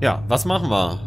Ja, was machen wir?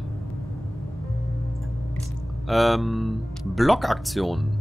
Ähm, Blockaktionen.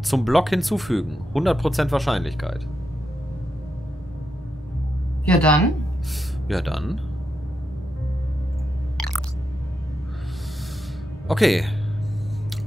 Zum Block hinzufügen. 100% Wahrscheinlichkeit. Ja, dann. Ja, dann. Okay.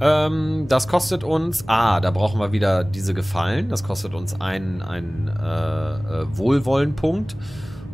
Ähm, das kostet uns... Ah, da brauchen wir wieder diese Gefallen. Das kostet uns einen, einen äh, äh, Wohlwollenpunkt.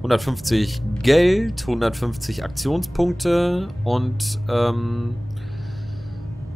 150 Geld, 150 Aktionspunkte und ähm,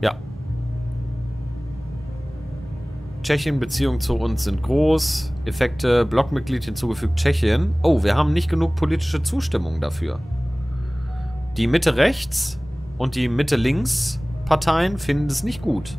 ja. Tschechien, Beziehungen zu uns sind groß. Effekte, Blockmitglied hinzugefügt Tschechien. Oh, wir haben nicht genug politische Zustimmung dafür. Die Mitte rechts und die Mitte links Parteien finden es nicht gut.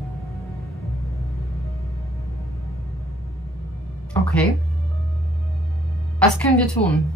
Okay. Was können wir tun?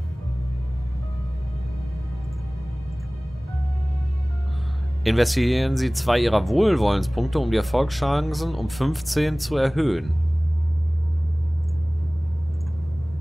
Investieren Sie zwei Ihrer Wohlwollenspunkte, um die Erfolgschancen um 15 zu erhöhen.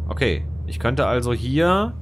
Okay, ich könnte also hier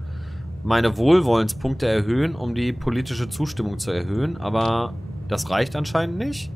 meine Wohlwollenspunkte erhöhen, um die politische Zustimmung zu erhöhen, aber das reicht anscheinend nicht.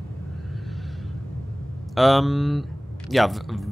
Ähm, ja,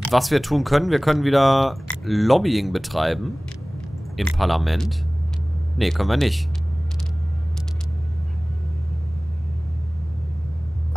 was wir tun können, wir können wieder Lobbying betreiben im Parlament. Ne, können wir nicht.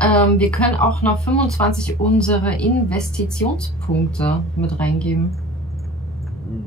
Ähm, wir können auch noch 25 unsere Investitionspunkte mit reingeben.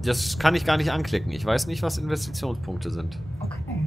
Das kann ich gar nicht anklicken. Ich weiß nicht, was Investitionspunkte sind. Okay.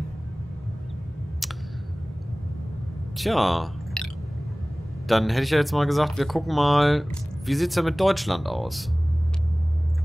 Tja. Dann hätte ich ja jetzt mal gesagt, wir gucken mal, wie sieht es denn mit Deutschland aus?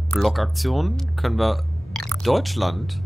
Blockaktionen können wir... Deutschland?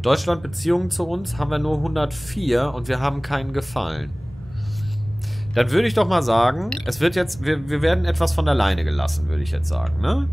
Deutschland Beziehungen zu uns haben wir nur 104 und wir haben keinen Gefallen. Dann würde ich doch mal sagen, es wird jetzt, wir, wir werden etwas von alleine gelassen, würde ich jetzt sagen, ne?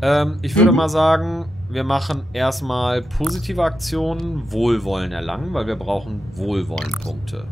Ähm, ich würde mhm. mal sagen, wir machen erstmal positive Aktionen, Wohlwollen erlangen, weil wir brauchen Wohlwollenpunkte.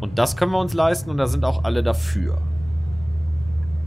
Und das können wir uns leisten und da sind auch alle dafür.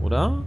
Oder?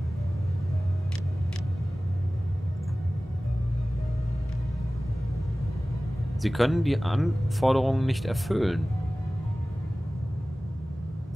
Sie können die Anforderungen nicht erfüllen.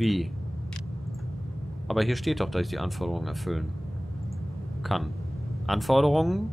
Wie? Aber hier steht doch, dass ich die Anforderungen erfüllen kann. Anforderungen?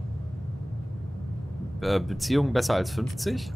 Äh, Beziehungen besser als 50?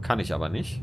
Kann ich aber nicht.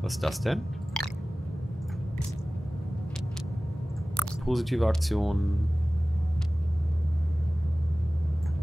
Was ist das denn? Positive Aktionen.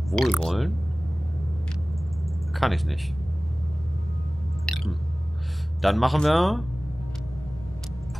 Wohlwollen? Kann ich nicht. Hm. Dann machen wir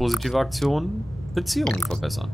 positive Aktionen Beziehungen verbessern.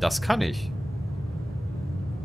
Das kann ich.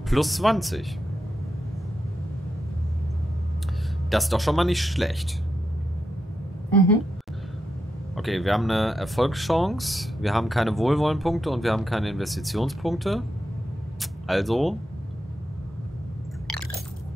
Plus 20. Das ist doch schon mal nicht schlecht. Mhm. Okay, wir haben eine Erfolgschance. Wir haben keine Wohlwollenpunkte und wir haben keine Investitionspunkte. Also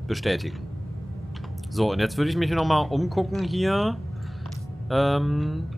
bestätigen. So, und jetzt würde ich mich nochmal umgucken hier. Ähm,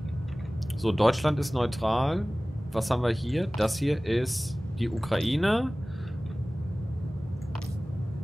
so, Deutschland ist neutral. Was haben wir hier? Das hier ist die Ukraine.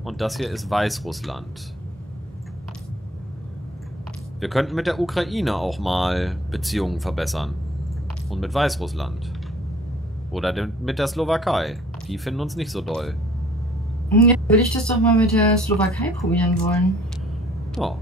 Und das hier ist Weißrussland. Wir könnten mit der Ukraine auch mal Beziehungen verbessern. Und mit Weißrussland. Oder mit der Slowakei. Die finden uns nicht so doll. Ja, würde ich das doch mal mit der Slowakei probieren wollen. Ja,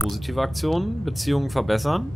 positive Aktionen, Beziehungen verbessern.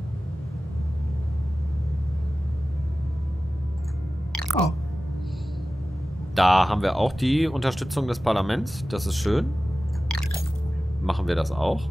Oh. Da haben wir auch die Unterstützung des Parlaments. Das ist schön. Machen wir das auch.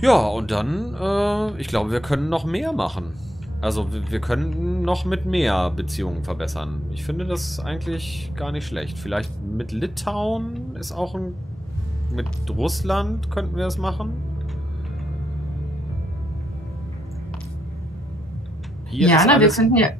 Ja, und dann, äh, ich glaube, wir können noch mehr machen. Also wir, können noch mit mehr Beziehungen verbessern. Ich finde das eigentlich gar nicht schlecht. Vielleicht mit Litauen ist auch ein... Mit Russland könnten wir es machen. Hier ja, na, wir könnten ja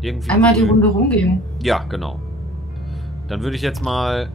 irgendwie Einmal cool. die Runde rumgehen. Ja, genau. Dann würde ich jetzt mal...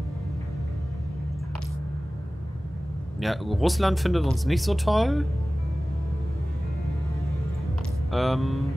Ja, Russland findet uns nicht so toll. Ähm...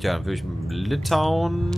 Ja, dann würde ich mit Litauen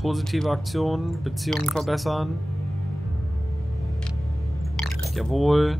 positive Aktionen, Beziehungen verbessern. Jawohl.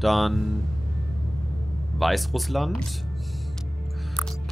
Dann Weißrussland.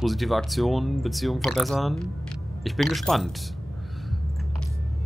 Positive Aktionen, Beziehungen verbessern. Ich bin gespannt.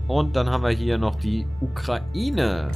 Und dann haben wir hier noch die Ukraine.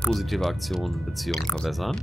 Positive Aktionen, Beziehungen verbessern.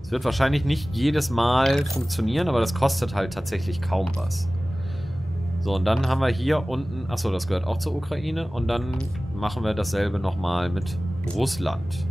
Es wird wahrscheinlich nicht jedes Mal funktionieren, aber das kostet halt tatsächlich kaum was. So, und dann haben wir hier unten... Achso, das gehört auch zur Ukraine. Und dann machen wir dasselbe nochmal mit Russland.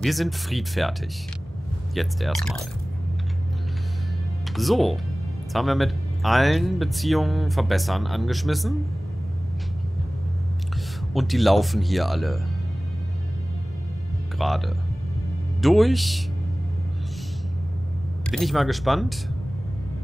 Wir sind friedfertig. Jetzt erstmal. So. Jetzt haben wir mit allen Beziehungen verbessern angeschmissen. Und die laufen hier alle. Gerade. Durch. Bin ich mal gespannt,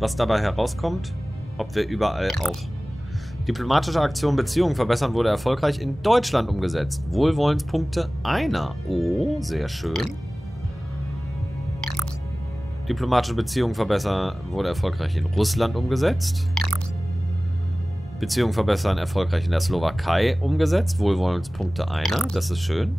was dabei herauskommt. Ob wir überall auch Diplomatische Aktion Beziehungen verbessern wurde erfolgreich in Deutschland umgesetzt. Wohlwollendspunkte einer. Oh, sehr schön. Diplomatische Beziehungen verbessern wurde erfolgreich in Russland umgesetzt. Beziehungen verbessern erfolgreich in der Slowakei umgesetzt. Wohlwollendspunkte einer. Das ist schön.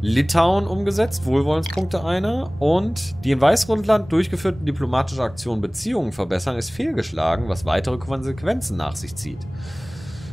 Litauen umgesetzt, Wohlwollendspunkte einer. Und die in Weißrussland durchgeführten diplomatische Aktion Beziehungen verbessern ist fehlgeschlagen, was weitere Konsequenzen nach sich zieht.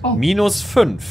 Oh. Minus 5.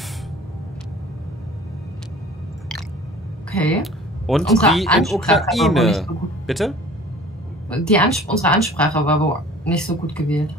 Okay. Und unsere die in Ukraine. So Bitte? Die Ans unsere Ansprache war wohl nicht so gut gewählt.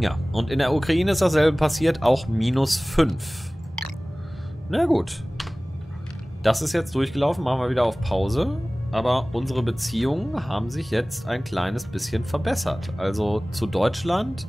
Ja, und in der Ukraine ist dasselbe passiert, auch minus 5. Na gut. Das ist jetzt durchgelaufen, machen wir wieder auf Pause. Aber unsere Beziehungen haben sich jetzt ein kleines bisschen verbessert. Also zu Deutschland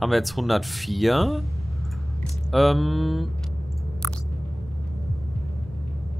haben wir jetzt 104. Ähm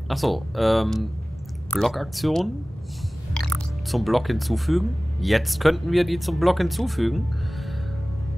Achso, ähm, Blockaktion zum Block hinzufügen. Jetzt könnten wir die zum Block hinzufügen.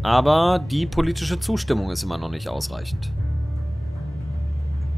Aber die politische Zustimmung ist immer noch nicht ausreichend.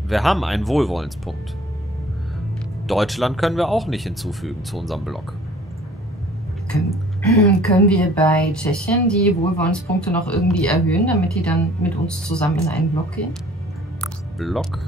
Wir haben einen Wohlwollenspunkt. Deutschland können wir auch nicht hinzufügen zu unserem Block. Können, können wir bei Tschechien die Wohlwollenspunkte noch irgendwie erhöhen, damit die dann mit uns zusammen in einen Block gehen? Block.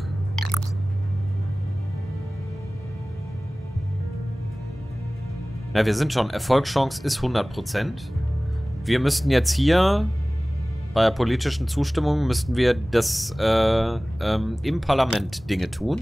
Ja, wir sind schon. Erfolgschance ist 100%. Wir müssten jetzt hier bei der politischen Zustimmung müssten wir das äh, ähm, im Parlament Dinge tun.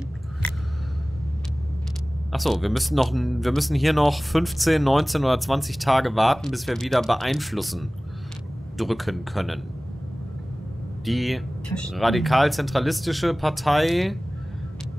Achso, wir müssen noch wir müssen hier noch 15, 19 oder 20 Tage warten, bis wir wieder beeinflussen drücken können. Die radikal-zentralistische Partei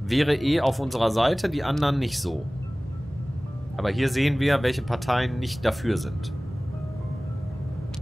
wäre eh auf unserer Seite, die anderen nicht so. Aber hier sehen wir, welche Parteien nicht dafür sind.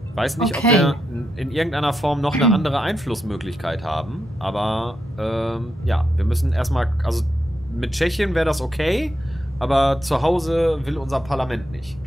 Ich weiß nicht, okay. ob wir in irgendeiner Form noch eine andere Einflussmöglichkeit haben, aber ähm, ja, wir müssen erstmal, also mit Tschechien wäre das okay, aber zu Hause will unser Parlament nicht.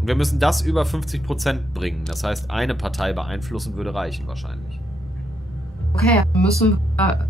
Und wir müssen das über 50% bringen. Das heißt, eine Partei beeinflussen würde reichen wahrscheinlich. Okay, müssen wir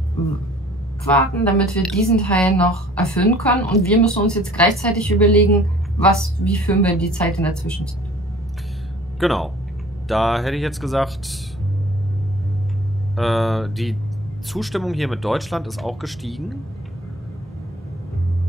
warten, damit wir diesen Teil noch erfüllen können. Und wir müssen uns jetzt gleichzeitig überlegen, was, wie führen wir die Zeit in der Zwischenzeit. Genau. Da hätte ich jetzt gesagt, äh, die Zustimmung hier mit Deutschland ist auch gestiegen.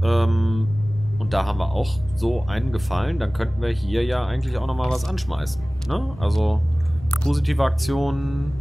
Ähm, und da haben wir auch so einen gefallen. Dann könnten wir hier ja eigentlich auch nochmal was anschmeißen. Ne? Also positive Aktionen.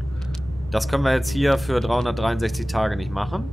Das können wir jetzt hier für 363 Tage nicht machen.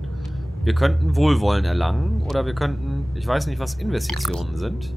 Wir könnten Wohlwollen erlangen. Oder wir könnten... Ich weiß nicht, was Investitionen sind.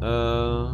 Äh...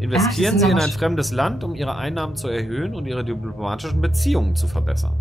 Investieren Sie in ein fremdes Land, um Ihre Einnahmen zu erhöhen und Ihre diplomatischen Beziehungen zu verbessern.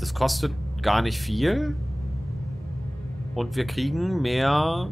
Das kostet gar nicht viel. Und wir kriegen mehr...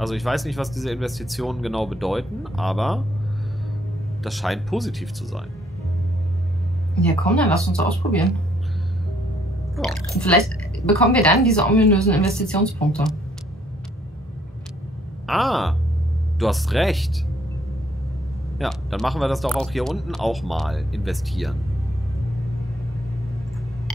Also ich weiß nicht, was diese Investitionen genau bedeuten, aber das scheint positiv zu sein. Ja, komm, dann lass uns ausprobieren. Ja. Und vielleicht bekommen wir dann diese ominösen Investitionspunkte. Ah, du hast recht. Ja, dann machen wir das doch auch hier unten auch mal. Investieren.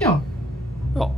Ja. Ja.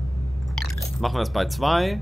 Machen wir es bei zwei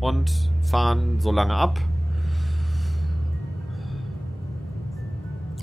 und fahren so lange ab.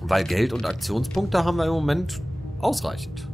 Weil Geld und Aktionspunkte haben wir im Moment ausreichend.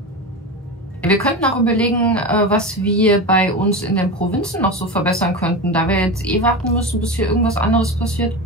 Wir könnten auch überlegen, äh, was wir bei uns in den Provinzen noch so verbessern könnten, da wir jetzt eh warten müssen, bis hier irgendwas anderes passiert.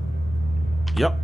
Ja.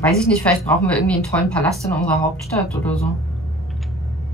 Weiß ich nicht, vielleicht brauchen wir irgendwie einen tollen Palast in unserer Hauptstadt oder so.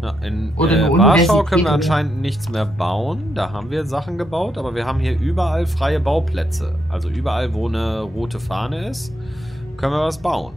Ja, in äh, Warschau können wir anscheinend nichts mehr bauen. Da haben wir Sachen gebaut, aber wir haben hier überall freie Bauplätze. Also überall, wo eine rote Fahne ist, können wir was bauen.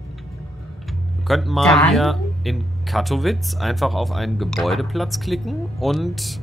Wir könnten mal Dann- hier in Katowice einfach auf einen Gebäudeplatz klicken und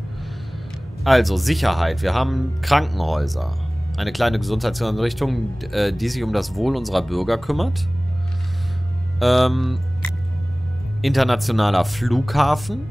also Sicherheit. Wir haben Krankenhäuser. Eine kleine Gesundheitseinrichtung, äh, die sich um das Wohl unserer Bürger kümmert. Ähm, internationaler Flughafen,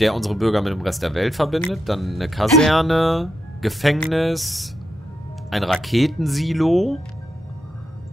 der unsere Bürger mit dem Rest der Welt verbindet. Dann eine Kaserne, Gefängnis, ein Raketensilo,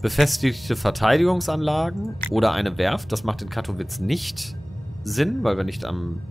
befestigte Verteidigungsanlagen oder eine Werft. Das macht in Katowice nicht Sinn, weil wir nicht am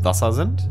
Wasser sind.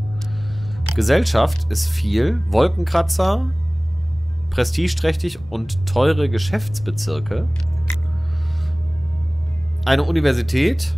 Gesellschaft ist viel. Wolkenkratzer, prestigeträchtig und teure Geschäftsbezirke. Eine Universität.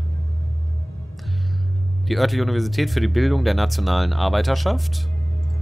Die örtliche Universität für die Bildung der nationalen Arbeiterschaft.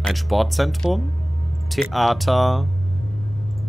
Ein Sportzentrum. Theater.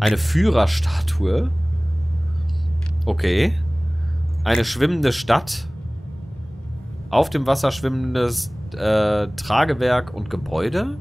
Eine Führerstatue. Okay. Eine schwimmende Stadt. Auf dem Wasser schwimmendes äh, Tragewerk und Gebäude.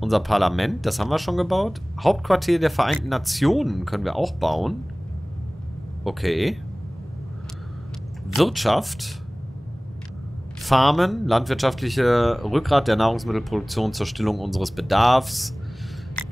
Unser Parlament, das haben wir schon gebaut. Hauptquartier der Vereinten Nationen können wir auch bauen. Okay. Wirtschaft. Farmen, landwirtschaftliche Rückgrat der Nahrungsmittelproduktion zur Stillung unseres Bedarfs.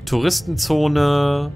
Touristenzone.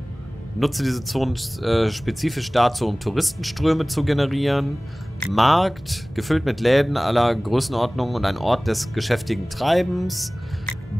Nutze diese Zone äh, spezifisch dazu, um Touristenströme zu generieren. Markt, gefüllt mit Läden aller Größenordnungen und ein Ort des geschäftigen Treibens.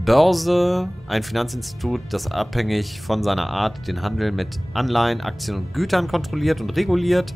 Börse, ein Finanzinstitut, das abhängig von seiner Art den Handel mit Anleihen, Aktien und Gütern kontrolliert und reguliert.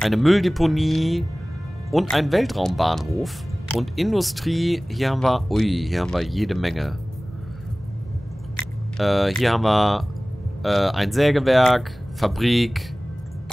Eine Mülldeponie und ein Weltraumbahnhof. Und Industrie, hier haben wir, ui, hier haben wir jede Menge. Äh, hier haben wir äh, ein Sägewerk, Fabrik,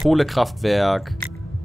Kohlekraftwerk,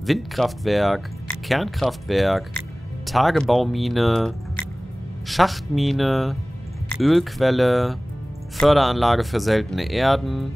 Windkraftwerk, Kernkraftwerk, Tagebaumine, Schachtmine, Ölquelle, Förderanlage für seltene Erden,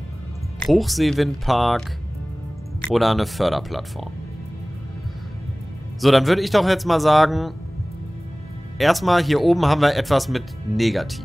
Hochseewindpark oder eine Förderplattform. So, dann würde ich doch jetzt mal sagen, erstmal hier oben haben wir etwas mit negativ.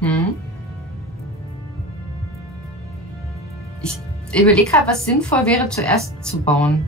Hm? Ich überlege gerade, was sinnvoll wäre, zuerst zu bauen.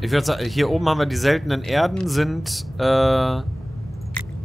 Ich würde sagen, hier oben haben wir die seltenen Erden, sind, äh, da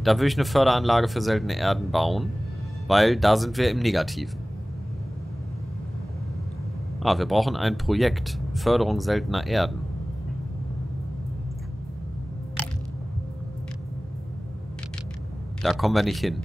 würde ich eine Förderanlage für seltene Erden bauen, weil da sind wir im Negativen. Ah, wir brauchen ein Projekt. Förderung seltener Erden. Da kommen wir nicht hin.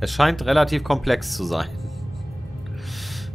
Es scheint relativ komplex zu sein.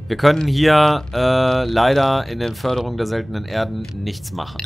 Wir können hier äh, leider in der Förderung der seltenen Erden nichts machen.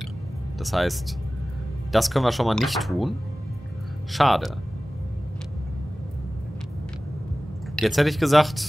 Das heißt, das können wir schon mal nicht tun. Schade. Jetzt hätte ich gesagt,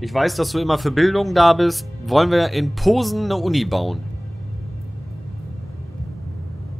ich weiß, dass du immer für Bildung da bist. Wollen wir in Posen eine Uni bauen?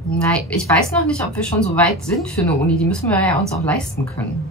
Nein, ich weiß noch nicht, ob wir schon so weit sind für eine Uni. Die müssen wir ja uns auch leisten können.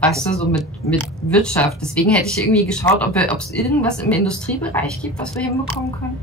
Weißt du, so mit, mit Wirtschaft. Deswegen hätte ich irgendwie geschaut, ob es irgendwas im Industriebereich gibt, was wir hinbekommen können.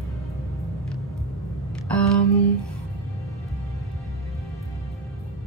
Ähm,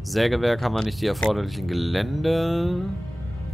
Sägewerk haben wir nicht die erforderlichen Gelände.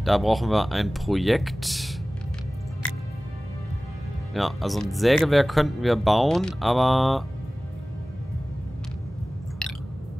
Da brauchen wir ein Projekt. Ja, also ein Sägewerk könnten wir bauen, aber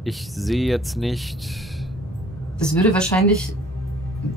ich sehe jetzt nicht. das würde wahrscheinlich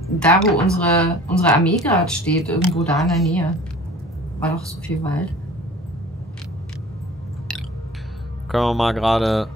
da, wo unsere, unsere Armee gerade steht, irgendwo da in der Nähe. War doch so viel Wald. Können wir mal gerade.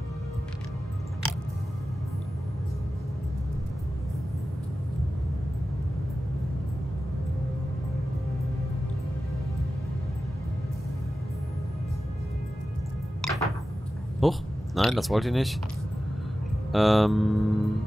Huch, nein, das wollte ich nicht. Ähm.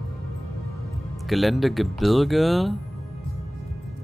Gelände, Gebirge,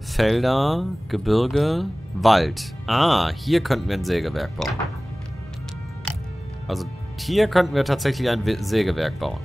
Felder, Gebirge, Wald. Ah, hier könnten wir ein Sägewerk bauen. Also hier könnten wir tatsächlich ein Sägewerk bauen.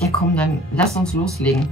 Ja komm, dann lass uns loslegen.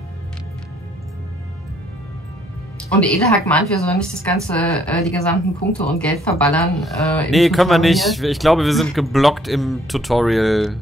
Und Edelhack meint, wir sollen nicht das ganze, äh, die gesamten Punkte und Geld verballern. Äh, nee, können wir nicht. Ich glaube, wir sind geblockt im Tutorial.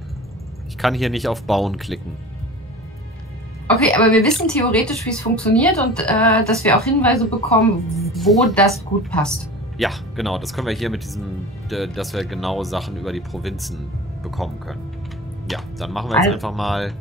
Ich kann hier nicht auf Bauen klicken. Okay, aber wir wissen theoretisch, wie es funktioniert und äh, dass wir auch Hinweise bekommen, wo das gut passt. Ja, genau. Das können wir hier mit diesem, dass wir genau Sachen über die Provinzen bekommen können. Ja, dann machen wir jetzt also, einfach mal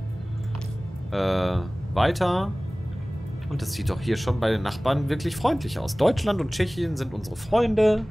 äh, weiter. Und das sieht doch hier schon bei den Nachbarn wirklich freundlich aus. Deutschland und Tschechien sind unsere Freunde.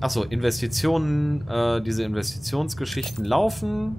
Achso, Investitionen, äh, diese Investitionsgeschichten laufen.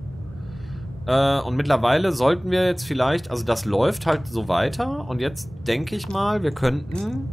Äh, und mittlerweile sollten wir jetzt vielleicht, also das läuft halt so weiter. Und jetzt denke ich mal, wir könnten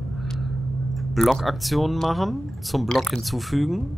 Blockaktionen machen, zum Block hinzufügen.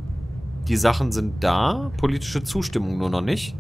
Die Sachen sind da, politische Zustimmung nur noch nicht.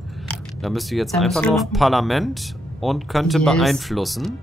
Da müsst ihr jetzt da einfach nur auf Parlament und könnte yes. beeinflussen.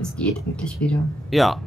Es geht endlich wieder. Ja.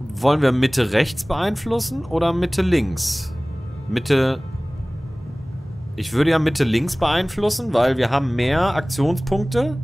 Wollen wir Mitte rechts beeinflussen oder Mitte links? Mitte ich würde ja Mitte links beeinflussen, weil wir haben mehr Aktionspunkte,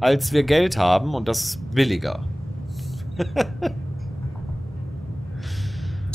als wir Geld haben und das ist billiger.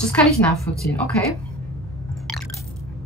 das kann ich nachvollziehen, okay.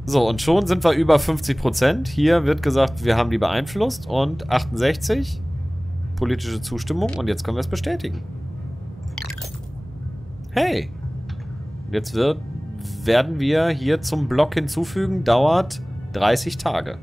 So, und schon sind wir über 50%. Hier wird gesagt, wir haben die beeinflusst und 68 politische Zustimmung und jetzt können wir es bestätigen. Hey! Jetzt wird, werden wir hier zum Block hinzufügen, dauert 30 Tage.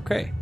Okay.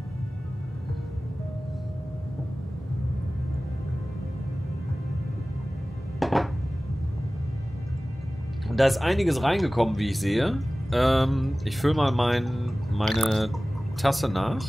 Und da ist einiges reingekommen, wie ich sehe. Ähm, ich fülle mal mein, meine Tasse nach.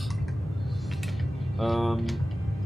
Ähm,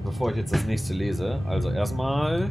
bevor ich jetzt das nächste lese. Also erstmal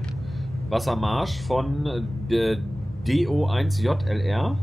Wassermarsch von äh, DO1JLR.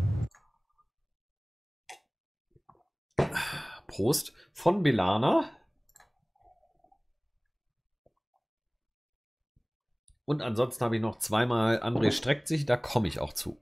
Prost. Von Belana. Und ansonsten habe ich noch zweimal André streckt sich, da komme ich auch zu.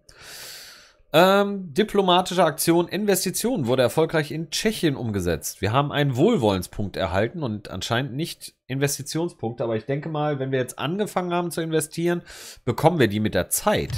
Ähm, diplomatische Aktion Investition wurde erfolgreich in Tschechien umgesetzt. Wir haben einen Wohlwollenspunkt erhalten und anscheinend nicht Investitionspunkte, aber ich denke mal, wenn wir jetzt angefangen haben zu investieren, bekommen wir die mit der Zeit.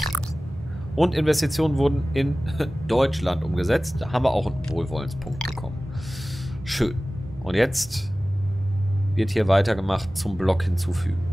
Und Investitionen wurden in Deutschland umgesetzt. Da haben wir auch einen Wohlwollenspunkt bekommen. Schön. Und jetzt wird hier weitergemacht zum Block hinzufügen.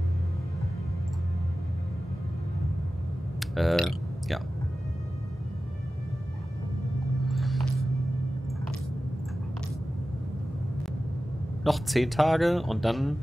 Äh, Noch zehn Tage und dann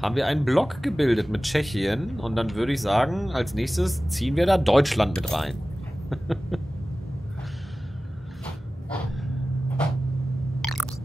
haben wir einen Block gebildet mit Tschechien. Und dann würde ich sagen, als nächstes ziehen wir da Deutschland mit rein.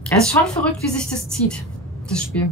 Es ist schon verrückt, wie sich das zieht, das Spiel.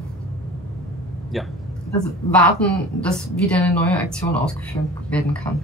Ja. Das Warten, dass wieder eine neue Aktion ausgeführt werden kann.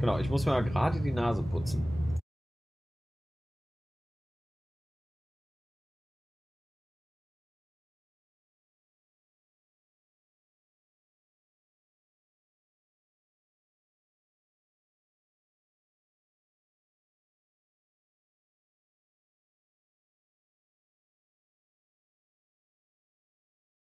Genau, ich muss mir gerade die Nase putzen.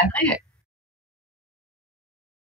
André,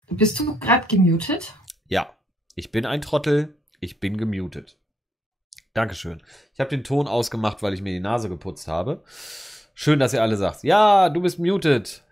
bist du gerade gemutet? Ja, ich bin ein Trottel. Ich bin gemutet. Dankeschön. Ich habe den Ton ausgemacht, weil ich mir die Nase geputzt habe. Schön, dass ihr alle sagt, ja, du bist muted.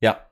Ja.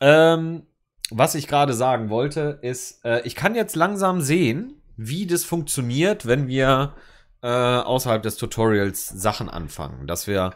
Ähm, was ich gerade sagen wollte, ist, äh, ich kann jetzt langsam sehen, wie das funktioniert, wenn wir äh, außerhalb des Tutorials Sachen anfangen. Dass wir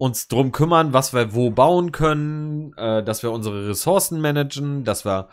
uns drum kümmern, was wir wo bauen können, äh, dass wir unsere Ressourcen managen, dass wir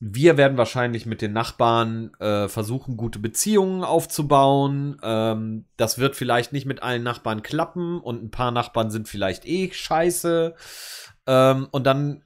wir werden wahrscheinlich mit den Nachbarn äh, versuchen, gute Beziehungen aufzubauen. Ähm, das wird vielleicht nicht mit allen Nachbarn klappen und ein paar Nachbarn sind vielleicht eh scheiße. Ähm, und dann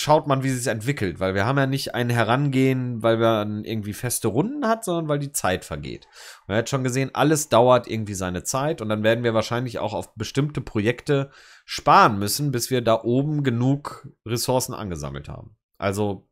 schaut man, wie es sich entwickelt, weil wir haben ja nicht ein Herangehen, weil wir irgendwie feste Runden hat, sondern weil die Zeit vergeht. Er hat schon gesehen, alles dauert irgendwie seine Zeit und dann werden wir wahrscheinlich auch auf bestimmte Projekte sparen müssen, bis wir da oben genug Ressourcen angesammelt haben. Also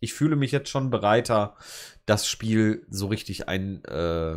ich fühle mich jetzt schon bereiter, das Spiel so richtig ein äh,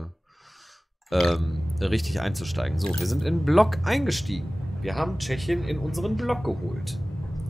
ähm, richtig einzusteigen. So, wir sind in Block eingestiegen. Wir haben Tschechien in unseren Block geholt.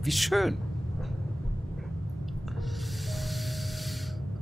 Wie schön.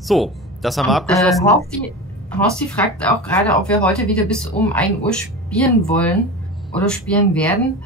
So, das haben wir abgeschlossen. Äh, Horsti, Horsti fragt auch gerade, ob wir heute wieder bis um 1 Uhr spielen wollen oder spielen werden.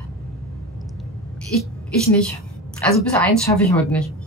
Ich, ich nicht. Also bis 1 schaffe ich heute nicht.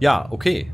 Ja, okay.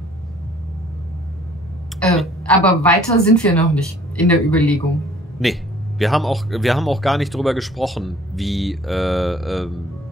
Äh, aber weiter sind wir noch nicht in der Überlegung. Nee, wir haben auch, wir haben auch gar nicht drüber gesprochen, wie, äh, ähm, äh,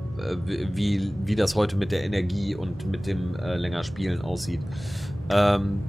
wie, wie das heute mit der Energie und mit dem äh, länger Spielen aussieht. Ähm,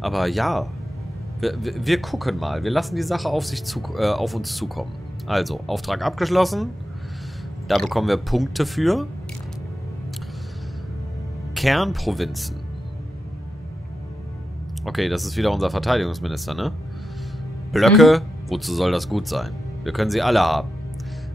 aber ja, wir, wir, gucken mal. Wir lassen die Sache auf, sich zu, äh, auf uns zukommen. Also, Auftrag abgeschlossen. Da bekommen wir Punkte für. Kernprovinzen. Okay, das ist wieder unser Verteidigungsminister, ne? Blöcke, mhm. wozu soll das gut sein? Wir können sie alle haben.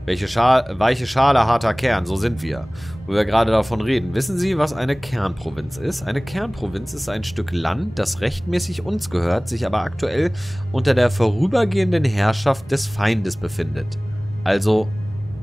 Welche Schale, weiche Schale, harter Kern, so sind wir. Wo wir gerade davon reden. Wissen Sie, was eine Kernprovinz ist? Eine Kernprovinz ist ein Stück Land, das rechtmäßig uns gehört, sich aber aktuell unter der vorübergehenden Herrschaft des Feindes befindet. Also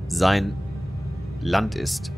sein Land ist.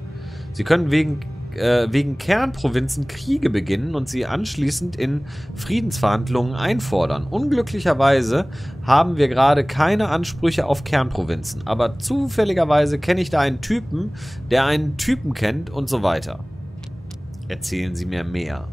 Sie können wegen äh, wegen Kernprovinzen Kriege beginnen und sie anschließend in Friedensverhandlungen einfordern. Unglücklicherweise haben wir gerade keine Ansprüche auf Kernprovinzen, aber zufälligerweise kenne ich da einen Typen, der einen Typen kennt und so weiter. Erzählen Sie mir mehr.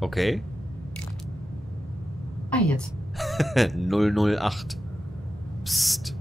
Okay. Ah, jetzt. 008. Psst.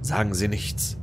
Sagen Sie nichts.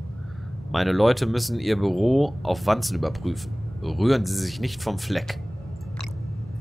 Meine Leute müssen ihr Büro auf Wanzen überprüfen. Rühren Sie sich nicht vom Fleck.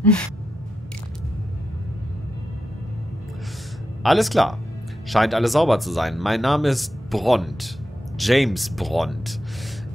alles klar. Scheint alles sauber zu sein. Mein Name ist Bront. James Bront.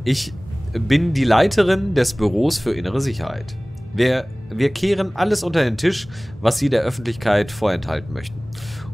Ich bin die Leiterin des Büros für innere Sicherheit. Wir, wir kehren alles unter den Tisch, was Sie der Öffentlichkeit vorenthalten möchten.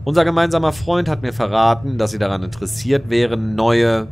Unser gemeinsamer Freund hat mir verraten, dass Sie daran interessiert wären, neue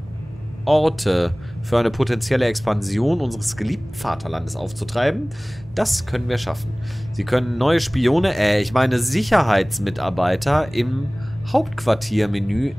Orte für eine potenzielle Expansion unseres geliebten Vaterlandes aufzutreiben. Das können wir schaffen. Sie können neue Spione, äh, ich meine Sicherheitsmitarbeiter im Hauptquartiermenü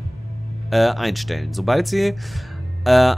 äh, einstellen. Sobald Sie äh,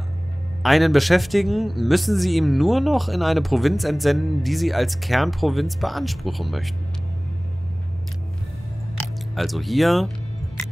einen beschäftigen, müssen Sie ihm nur noch in eine Provinz entsenden, die Sie als Kernprovinz beanspruchen möchten. Also hier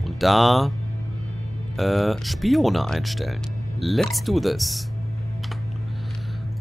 und da äh, Spione einstellen. Let's do this.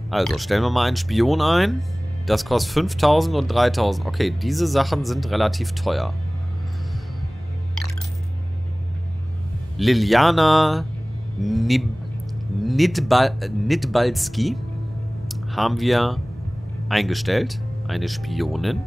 Also, stellen wir mal einen Spion ein. Das kostet 5000 und 3000. Okay, diese Sachen sind relativ teuer. Liliana Nib Nidbal Nidbalski haben wir eingestellt. Eine Spionin.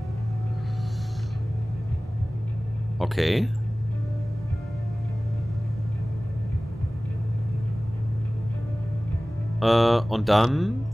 Okay. Äh, und dann...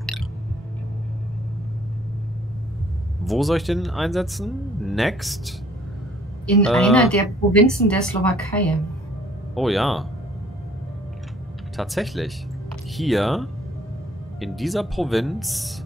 Wo soll ich den einsetzen? Next. In äh, einer der Provinzen der Slowakei. Oh ja. Tatsächlich. Hier, in dieser Provinz...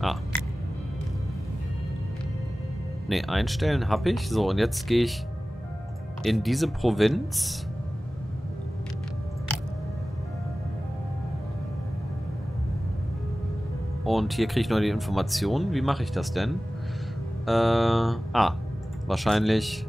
Ah. Ne, einstellen habe ich. So, und jetzt gehe ich in diese Provinz. Und hier kriege ich nur die Informationen. Wie mache ich das denn? Äh, ah, wahrscheinlich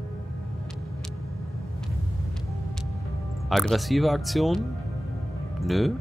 aggressive Aktion? Nö.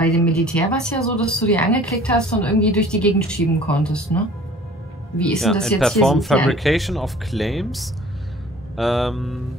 Bei dem Militär war es ja so, dass du die angeklickt hast und irgendwie durch die Gegend schieben konntest, ne? Wie ist Ja, denn das jetzt perform hier? An- fabrication of claims. Ähm,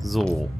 so.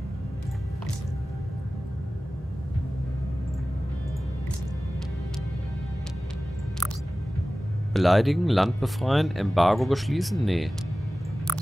Beleidigen, Land befreien, Embargo beschließen? Nee.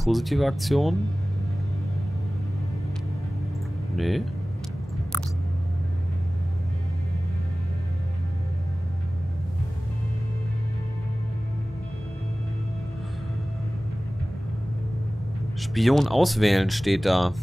Positive Aktion? Nee. Spion auswählen steht da.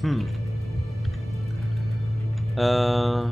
Hm. Äh.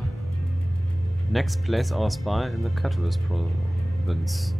Next place our spy in the Catalyst Province.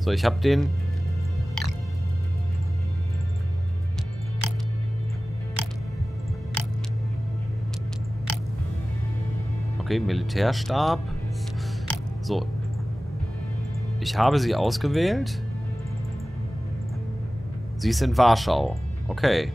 So, ich habe den Okay, Militärstab. So. Ich habe sie ausgewählt. Sie ist in Warschau. Okay.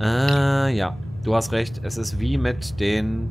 Äh, ja. Du hast recht. Es ist wie mit den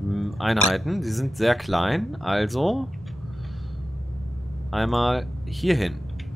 mm, Einheiten. Sie sind sehr klein. Also einmal hierhin.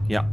Ja.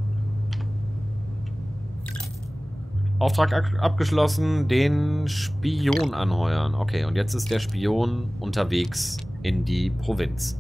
Auftrag ab- abgeschlossen, den Spion anheuern. Okay, und jetzt ist der Spion unterwegs in die Provinz.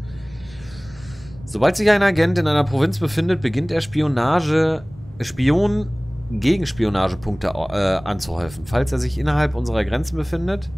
Sobald sich ein Agent in einer Provinz befindet, beginnt er Spionage, Spion Gegenspionagepunkte äh, anzuhäufen. Falls er sich innerhalb unserer Grenzen befindet,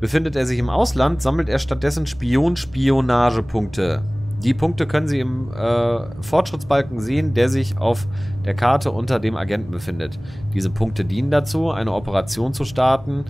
befindet er sich im Ausland, sammelt er stattdessen Spion-Spionagepunkte. Die Punkte können Sie im äh, Fortschrittsbalken sehen, der sich auf der Karte unter dem Agenten befindet. Diese Punkte dienen dazu, eine Operation zu starten.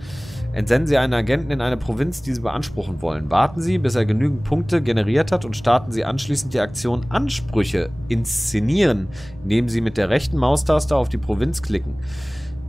Entsenden Sie einen Agenten in eine Provinz, die Sie beanspruchen wollen. Warten Sie, bis er genügend Punkte generiert hat und starten Sie anschließend die Aktion Ansprüche inszenieren, indem Sie mit der rechten Maustaste auf die Provinz klicken.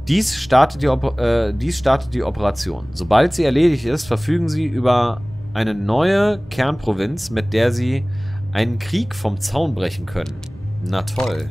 Dies startet, die äh, dies startet die Operation. Sobald sie erledigt ist, verfügen Sie über eine neue Kernprovinz, mit der Sie einen Krieg vom Zaun brechen können. Na toll.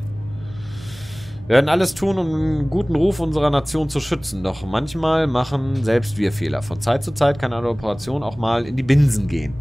Wir werden alles tun, um den guten Ruf unserer Nation zu schützen, doch manchmal machen selbst wir Fehler. Von Zeit zu Zeit kann eine Operation auch mal in die Binsen gehen.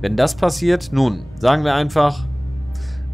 Wenn das passiert, nun, sagen wir einfach,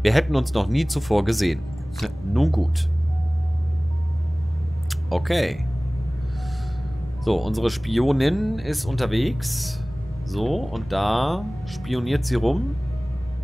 wir hätten uns noch nie zuvor gesehen. nun gut. Okay. So, unsere Spionin ist unterwegs. So, und da spioniert sie rum.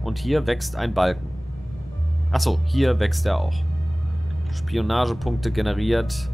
Und hier wächst ein Balken. Achso, hier wächst er auch. Spionagepunkte generiert.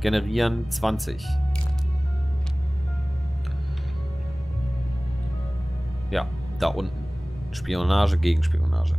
Generieren 20. Ja, da unten. Spionage gegen Spionage.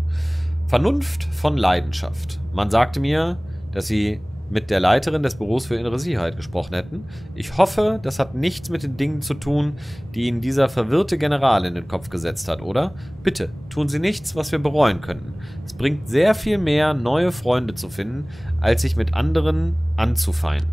Vernunft von Leidenschaft. Man sagte mir, dass sie mit der Leiterin des Büros für innere Sicherheit gesprochen hätten. Ich hoffe, das hat nichts mit den Dingen zu tun, die Ihnen dieser verwirrte General in den Kopf gesetzt hat, oder? Bitte, tun Sie nichts, was wir bereuen könnten. Es bringt sehr viel mehr, neue Freunde zu finden, als sich mit anderen anzufeinden.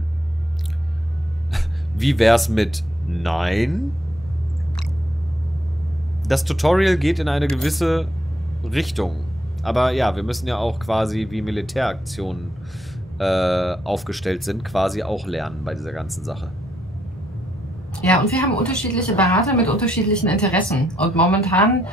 Wie wär's mit Nein? Das Tutorial geht in eine gewisse Richtung. Aber ja, wir müssen ja auch quasi wie Militäraktionen äh, aufgestellt sind, quasi auch lernen bei dieser ganzen Sache. Ja, und wir haben unterschiedliche Berater mit unterschiedlichen Interessen. Und momentan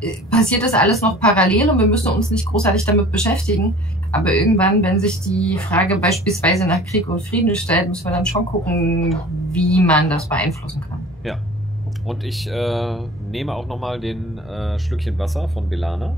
äh, passiert das alles noch parallel und wir müssen uns nicht großartig damit beschäftigen. Aber irgendwann, wenn sich die Frage beispielsweise nach Krieg und Frieden stellt, müssen wir dann schon gucken, wie man das beeinflussen kann. Ja. Und ich äh, nehme auch nochmal den äh, Schlückchen Wasser von Belana.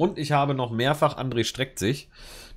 Und ich habe noch mehrfach André streckt sich.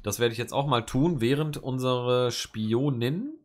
Das werde ich jetzt auch mal tun, während unsere Spionin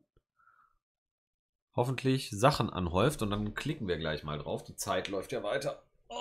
hoffentlich Sachen anhäuft. Und dann klicken wir gleich mal drauf. Die Zeit läuft ja weiter. Oh.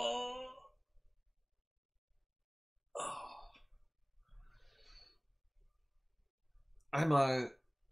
Einmal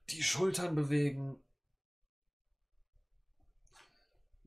die Schultern bewegen.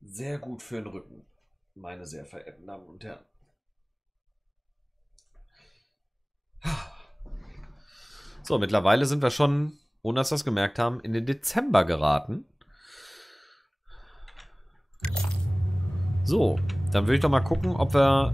Sehr gut für den Rücken, meine sehr verehrten Damen und Herren. So, mittlerweile sind wir schon ohne dass wir es gemerkt haben, in den Dezember geraten. So, dann würde ich doch mal gucken, ob wir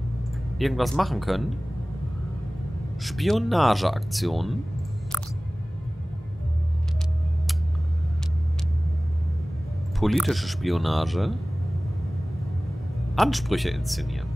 irgendwas machen können. Spionageaktionen. Politische Spionage. Ansprüche inszenieren.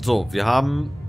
So, wir haben...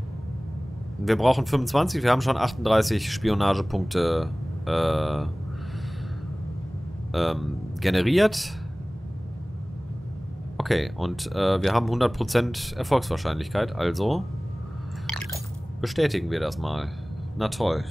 Wir brauchen 25, wir haben schon 38 Spionagepunkte äh, ähm, generiert. Okay, und äh, wir haben 100% Erfolgswahrscheinlichkeit, also bestätigen wir das mal. Na toll.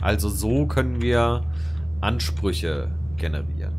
Also so können wir Ansprüche generieren.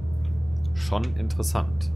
Schon interessant.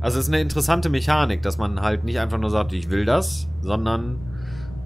Also es ist eine interessante Mechanik, dass man halt nicht einfach nur sagt, ich will das, sondern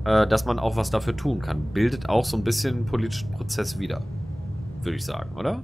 äh, dass man auch was dafür tun kann. Bildet auch so ein bisschen einen politischen Prozess wieder. Würde ich sagen, oder?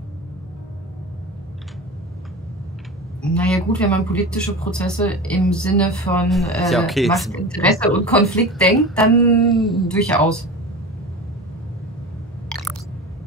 Naja gut, wenn man politische Prozesse im Sinne von äh, Ja, okay. Machtinteresse und Konflikt denkt, dann durchaus.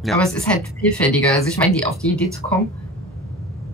Ja. Aber es ist halt vielfältiger. Also ich meine, die auf die Idee zu kommen,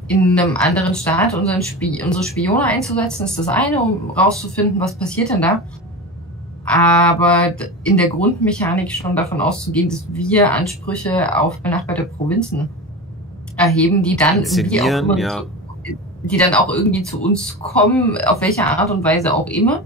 in einem anderen Staat unseren Spi unsere Spione einzusetzen, ist das eine, um rauszufinden, was passiert denn da. Aber in der Grundmechanik schon davon auszugehen, dass wir Ansprüche auf benachbarte Provinzen erheben, die dann irgendwie auch immer ja. zu, die dann auch irgendwie zu uns kommen, auf welche Art und Weise auch immer.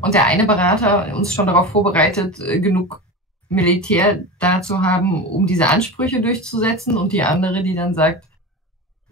Und der eine Berater uns schon darauf vorbereitet, äh, genug Militär da zu haben, um diese Ansprüche durchzusetzen und die andere, die dann sagt,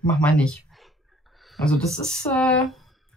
mach mal nicht. Also das ist äh,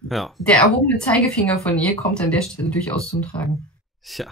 Ja. der erhobene Zeigefinger von ihr kommt an der Stelle durchaus zum Tragen. Tja.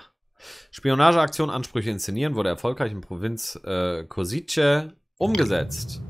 Spionageaktion Ansprüche inszenieren wurde erfolgreich in Provinz äh, Kosice umgesetzt.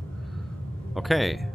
Okay.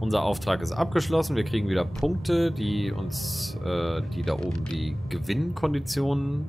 Unser Auftrag ist abgeschlossen. Wir kriegen wieder Punkte, die uns, äh, die da oben die Gewinnkonditionen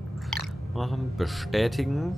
machen, bestätigen.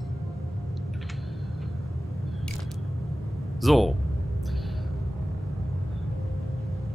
So.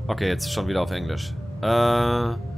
Okay, jetzt schon wieder auf Englisch. Äh.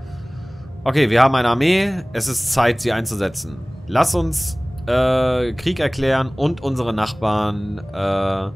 Okay, wir haben eine Armee. Es ist Zeit, sie einzusetzen. Lass uns äh, Krieg erklären und unsere Nachbarn äh,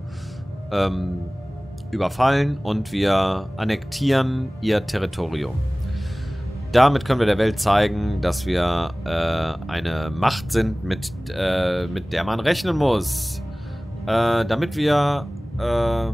ähm, überfallen und wir annektieren ihr Territorium. Damit können wir der Welt zeigen, dass wir äh, eine Macht sind, mit, äh, mit der man rechnen muss. Äh, damit wir äh,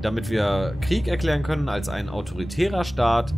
damit wir Krieg erklären können als ein autoritärer Staat,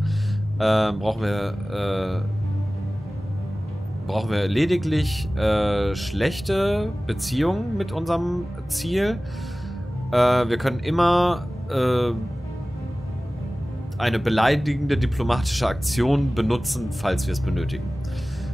äh, brauchen wir äh, brauchen wir lediglich äh, schlechte Beziehungen mit unserem Ziel. Äh, wir können immer äh, eine beleidigende diplomatische Aktion benutzen, falls wir es benötigen.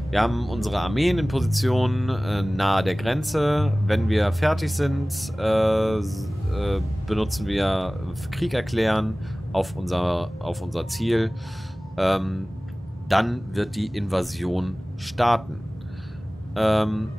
Wir haben unsere Armeen in Position äh, nahe der Grenze. Wenn wir fertig sind, benutzen wir Krieg erklären auf unser, auf unser Ziel. Ähm, dann wird die Invasion starten. Ähm,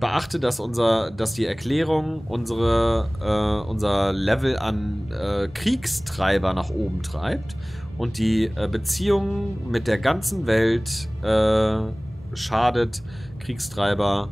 beachte, dass unser, dass die Erklärung unsere, äh, unser Level an äh, Kriegstreiber nach oben treibt und die äh, Beziehung mit der ganzen Welt äh, schadet. Kriegstreiber,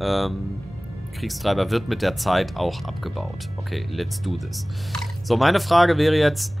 ähm, Kriegstreiber wird mit der Zeit auch abgebaut. Okay, let's do this. So, meine Frage wäre jetzt,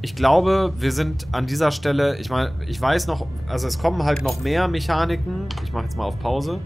ich glaube, wir sind an dieser Stelle, ich meine, ich weiß noch, also es kommen halt noch mehr Mechaniken. Ich mache jetzt mal auf Pause.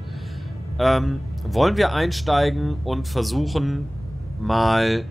Ähm, wollen wir einsteigen und versuchen, mal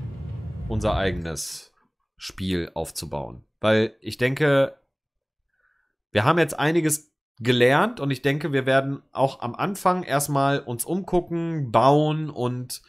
unser eigenes Spiel aufzubauen? Weil ich denke, wir haben jetzt einiges gelernt und ich denke, wir werden auch am Anfang erstmal uns umgucken, bauen und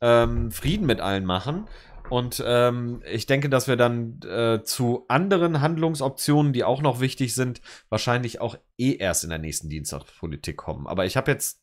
ähm, Frieden mit allen machen. Und ähm, ich denke, dass wir dann äh, zu anderen Handlungsoptionen, die auch noch wichtig sind, wahrscheinlich auch eh erst in der nächsten Dienstagspolitik kommen. Aber ich habe jetzt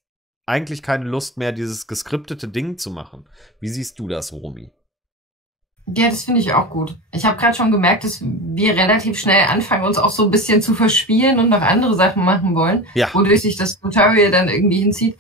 eigentlich keine Lust mehr, dieses geskriptete Ding zu machen. Wie siehst du das, Romy? Ja, das finde ich auch gut. Ich habe gerade schon gemerkt, dass wir relativ schnell anfangen, uns auch so ein bisschen zu verspielen und noch andere Sachen machen wollen, Ja. wodurch sich das Tutorial dann irgendwie hinzieht.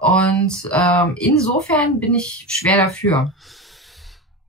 Und ähm, insofern bin ich schwer dafür.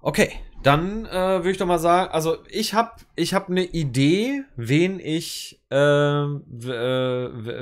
Okay, Dann äh, würde ich doch mal sagen, also ich habe ich hab eine Idee, wen ich, äh, äh,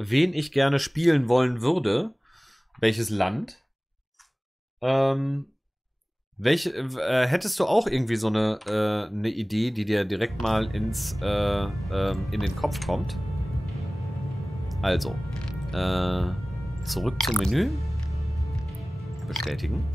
wen ich gerne spielen wollen würde. Welches Land. Ähm, welche, äh, hättest du auch irgendwie so eine, äh, eine Idee, die dir direkt mal ins, äh, ähm, in den Kopf kommt? Also, äh, zurück zum Menü. Bestätigen.